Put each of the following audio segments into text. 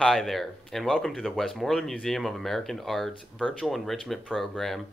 Hi there, and welcome to the Westmoreland Museum of American Art's virtual enrichment program,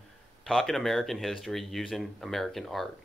Talking American History Using American Art.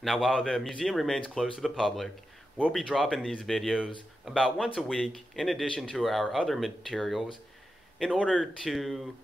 Now, while the museum remains closed to the public, we'll be dropping these videos about once a week in addition to our other materials in order to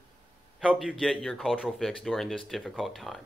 help you get your cultural fix during this difficult time.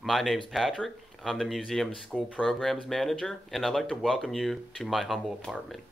My name's Patrick. I'm the museum's school programs manager, and I'd like to welcome you to my humble apartment.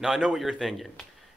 Now, I know what you're thinking.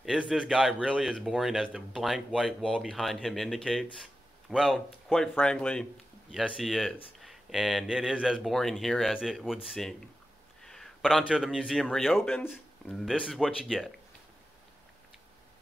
Is this guy really as boring as the blank white wall behind him indicates? Well, quite frankly, yes, he is. And it is as boring here as it would seem. But until the museum reopens, this is what you get.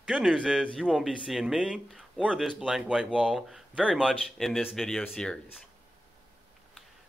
Good news is you won't be seeing me or this blank white wall very much in this video series.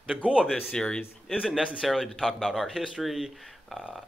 The goal of this series isn't necessarily to talk about art history, uh,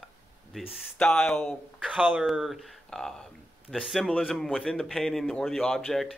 the style, color, um, the symbolism within the painting or the object.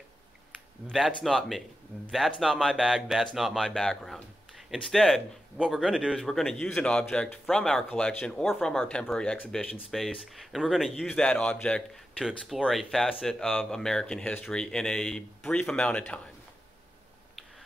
That's not me. That's not my bag. That's not my background. Instead, what we're going to do is we're going to use an object from our collection or from our temporary exhibition space, and we're going to use that object to explore a facet of American history in a brief amount of time.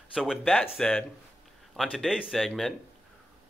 So with that said, on today's segment,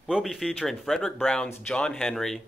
we'll be featuring Frederick Brown's John Henry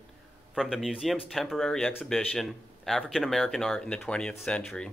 from the museum's temporary exhibition, African American Art in the 20th Century,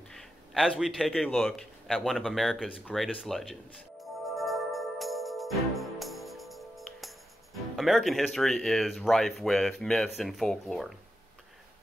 as we take a look at one of America's greatest legends. American history is rife with myths and folklore.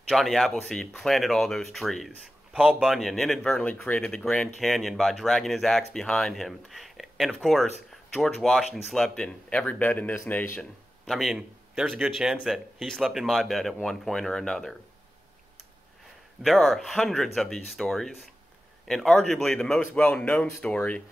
Johnny Appleseed planted all those trees. Paul Bunyan inadvertently created the Grand Canyon by dragging his axe behind him. And of course, George Washington slept in every bed in this nation. I mean, there's a good chance that he slept in my bed at one point or another. There are hundreds of these stories, and arguably the most well known story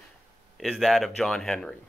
is that of John Henry.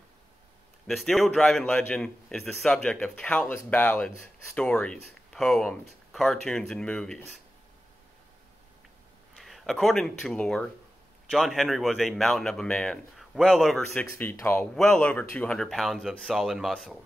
The steel driving legend is the subject of countless ballads, stories, poems, cartoons, and movies. According to lore, John Henry was a mountain of a man, well over six feet tall, well over 200 pounds of solid muscle.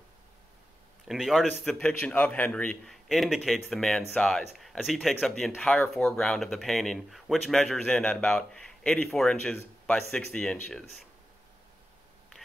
And the artist's depiction of Henry indicates the man's size, as he takes up the entire foreground of the painting, which measures in at about 84 inches by 60 inches.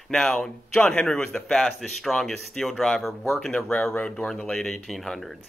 Now, John Henry was the fastest, strongest steel driver working the railroad during the late 1800s.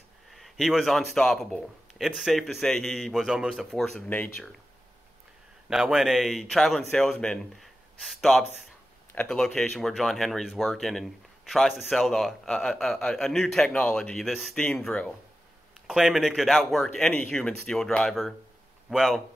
He was unstoppable. It's safe to say he was almost a force of nature. Now, when a traveling salesman stops at the location where John Henry is working and tries to sell the, a, a, a new technology, this steam drill, claiming it could outwork any human steel driver, well,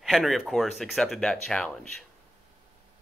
Henry, of course, accepted that challenge.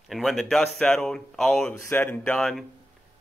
And when the dust settled, all was said and done,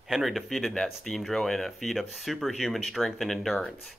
Henry defeated that steam drill in a feat of superhuman strength and endurance.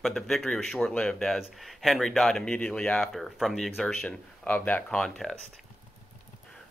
But the victory was short lived as Henry died immediately after from the exertion of that contest.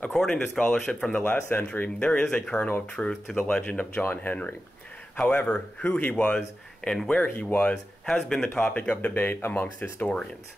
According to scholarship from the last century, there is a kernel of truth to the legend of John Henry. However, who he was and where he was has been the topic of debate amongst historians.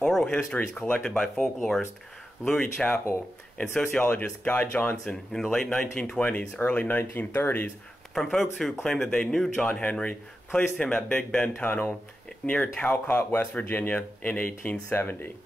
Oral histories collected by folklorist Louis Chappell and sociologist Guy Johnson in the late 1920s, early 1930s from folks who claimed that they knew John Henry placed him at Big Bend Tunnel near Talcott, West Virginia in 1870.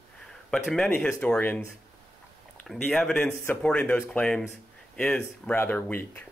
But to many historians, the evidence supporting those claims is rather weak.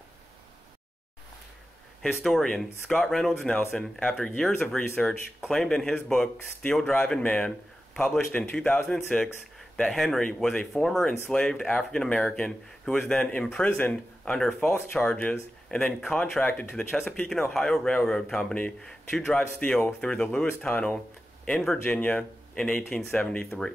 Historian Scott Reynolds Nelson, after years of research, claimed in his book Steel Driving Man, published in 2006, that Henry was a former enslaved African American who was then imprisoned under false charges and then contracted to the Chesapeake and Ohio Railroad Company to drive steel through the Lewis Tunnel in Virginia in 1873.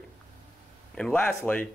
And lastly,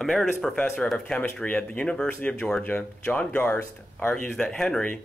Emeritus Professor of Chemistry at the University of Georgia, John Garst, argues that Henry,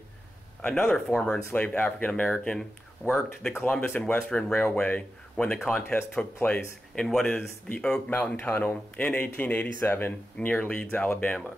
another former enslaved African American, worked the Columbus and Western Railway when the contest took place in what is the Oak Mountain Tunnel in 1887 near Leeds, Alabama.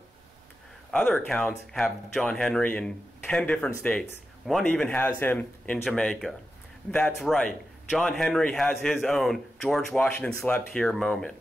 Other accounts have John Henry in 10 different states. One even has him in Jamaica. That's right, John Henry has his own George Washington slept here moment.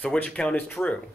So which account is true?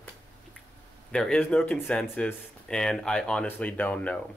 There is no consensus, and I honestly don't know.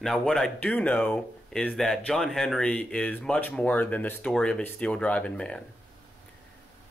Now, what I do know is that John Henry is much more than the story of a steel driving man.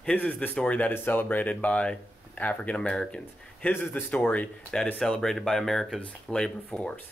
His is the story that is celebrated by African Americans. His is the story that is celebrated by America's labor force.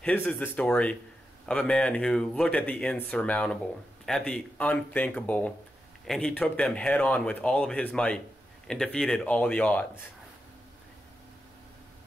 His is the story of a man who looked at the insurmountable, at the unthinkable, and he took them head on with all of his might and defeated all the odds.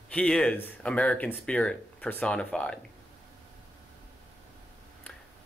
He is American spirit personified.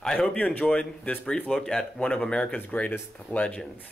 I hope you enjoyed this brief look at one of America's greatest legends.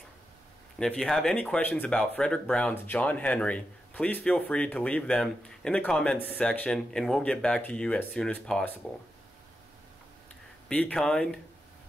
And if you have any questions about Frederick Brown's John Henry, please feel free to leave them in the comments section and we'll get back to you as soon as possible. Be kind,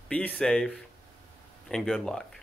be safe, and good luck.